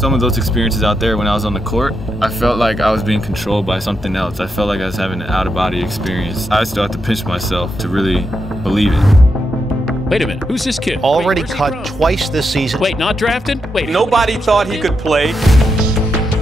Some of those experiences out there when I was on the court, I felt like I was being controlled by something else. I felt like I was having an out-of-body experience. I still have to pinch myself to really believe it. Wait a minute, who's this kid? Already Wait, cut twice this season. Wait, not drafted? Wait, Nobody thought he could play.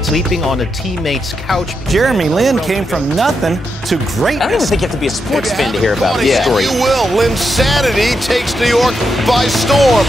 Sleeping on a teammate's couch. Jeremy Lin came from nothing to great. I don't even think you have to be a sports fan to hear about this yeah. story. You will. Linsanity takes New York by storm.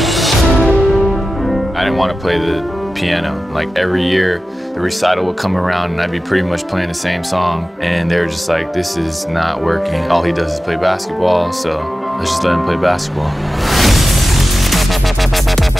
I didn't want to play the piano. Like every year, the recital would come around and I'd be pretty much playing the same song. And they were just like, this is not working. All he does is play basketball, so let's just let him play basketball.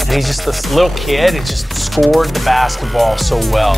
And he's just this little kid who just scored the basketball so well.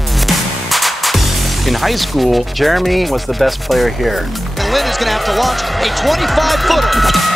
In high school, Jeremy was the best player here. And Lin is going to have to launch a 25-footer.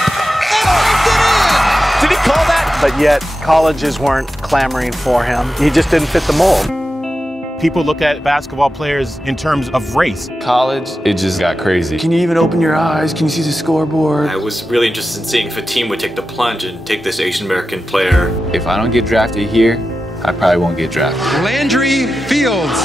But yet, colleges weren't clamoring for him. He just didn't fit the mold. People look at basketball players in terms of race. College, it just got crazy. Can you even open your eyes? Can you see the scoreboard? I was really interested in seeing if a team would take the plunge and take this Asian American player. If I don't get drafted here, I probably won't get drafted. Landry Fields.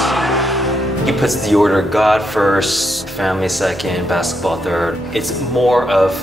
He puts the order God first, family second, basketball third. It's more of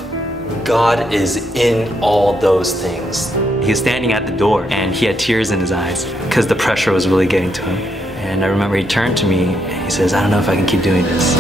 God is in all those things. He was standing at the door and he had tears in his eyes because the pressure was really getting to him. And I remember he turned to me and he says, I don't know if I can keep doing this.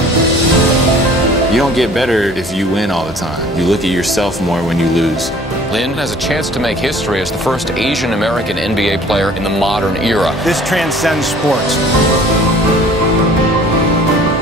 You don't get better if you win all the time. You look at yourself more when you lose. Lin has a chance to make history as the first Asian American NBA player in the modern era. This transcends sports.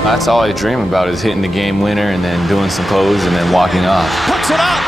That's all I dream about is hitting the game winner and then doing some pose and then walking off. Puts it up.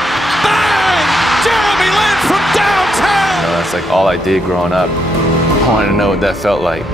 Bang! Jeremy Lin from downtown! You know, that's like all I did growing up. I wanted to know what that felt like.